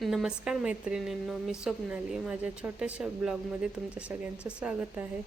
नमस्कार मैत्रिणींनो मी स्वप्नाली. माझ्या छोट्याशा ब्लॉगमध्ये तुमच्या सगळ्यांचं स्वागत आहे.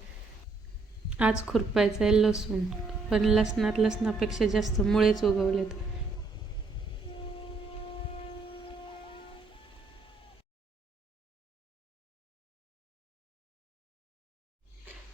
आज खुरपायचं आहे लसूण पण लसणात लसणापेक्षा जास्त मुळेच उगवलेत.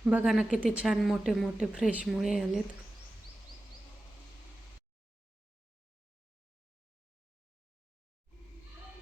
बघा ना किती छान मोठे मोठे फ्रेश मुळे आलेत.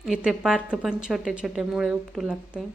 इथे पार्थ पण छोटे छोटे मुळे उपटू लागते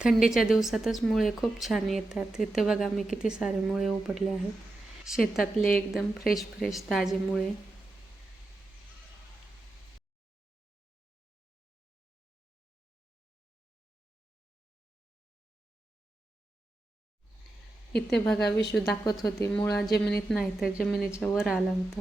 थंडीच्या दिवसातच मुळे खूप छान येतात. इथे बघा मी किती सारे मुळे उपटले आहेत. शेतातले एकदम फ्रेश फ्रेश ताजे मुळे. इथे बघा विशू दाखवत होती. मुळा जमिनीत नाही तर जमिनीच्या वर आला होता.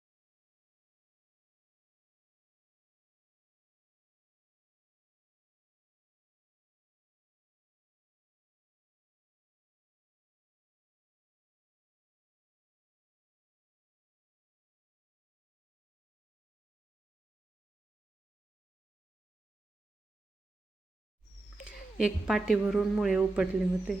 एक पाठीभरून मुळे उपटले होते.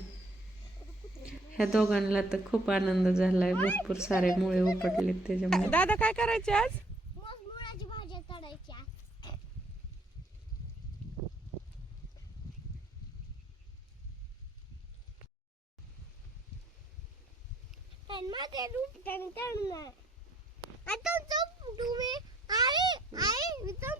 ह्या दोघांना तर खूप आनंद झालाय. भरपूर सारे मुळे उपटले त्याच्यामुळे. दादा काय करायचे आज?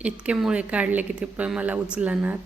इतके मुळे काढले की ते पण मला उचलानात.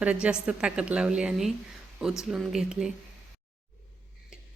परत जास्त ताकद लावली आणि उचलून घेतले.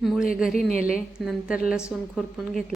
मुळे घरी नेले नंतर लसूण खुरपून घेतले.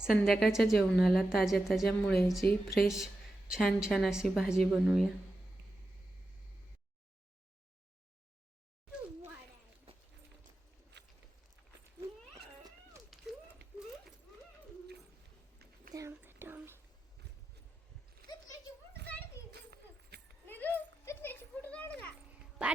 संध्याकाळच्या जेवणाला ताज्या ताज्या मुळ्याची फ्रेश छान छान अशी भाजी बनवूया.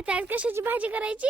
त्यात आज कशाची भाजी करायची?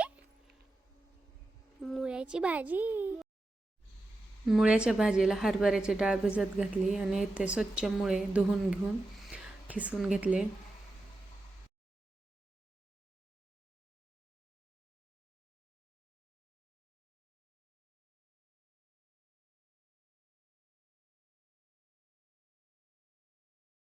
मुळ्याची भाजी. मुळ्याच्या भाजीला हरभऱ्याची डाळ भिजत घातली आणि ते स्वच्छ मुळे धुवून घेऊन खिसून घेतले.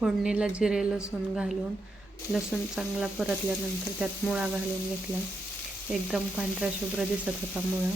फोडणीला जिरे लसूण घालून लसूण चांगला परतल्यानंतर त्यात मुळा घालून घेतला. एकदम पांढरा शुभ्र दिसत होता मुळा.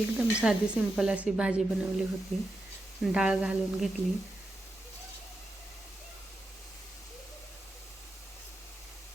एकदम साधी सिंपल अशी भाजी बनवली होती. डाळ घालून घेतली.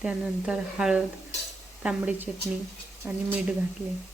त्यानंतर हळद तांबडी चटणी आणि मीठ घातले.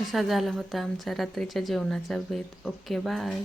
असा झाला होता आमचा रात्रीच्या जेवणाचा भेद ओके बाय.